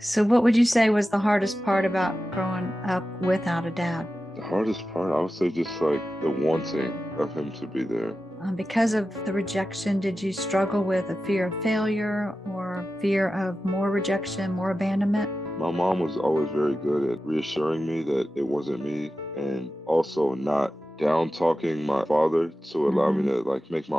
So, what would you say was the hardest part about growing up without a dad? The hardest part, I would say, just like the wanting of him to be there. Um, because of the rejection, did you struggle with a fear of failure or fear of more rejection, more abandonment? My mom was always very good at reassuring me that it wasn't me and also not down talking my father to allow mm-hmm. me to like make my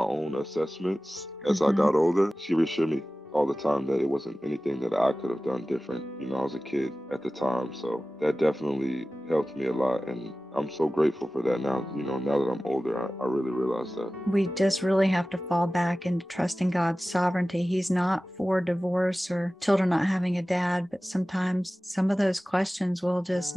own assessments as mm-hmm. I got older. She reassured me all the time that it wasn't anything that I could have done different. You know, I was a kid at the time, so that definitely helped me a lot. And I'm so grateful for that now. You know, now that I'm older, I, I really realize that. We just really have to fall back into trusting God's sovereignty. He's not for divorce or children not having a dad, but sometimes some of those questions we'll just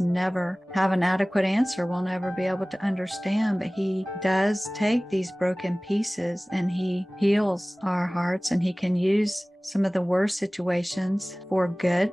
never have an adequate answer. We'll never be able to understand. But He does take these broken pieces and He heals our hearts and He can use some of the worst situations for good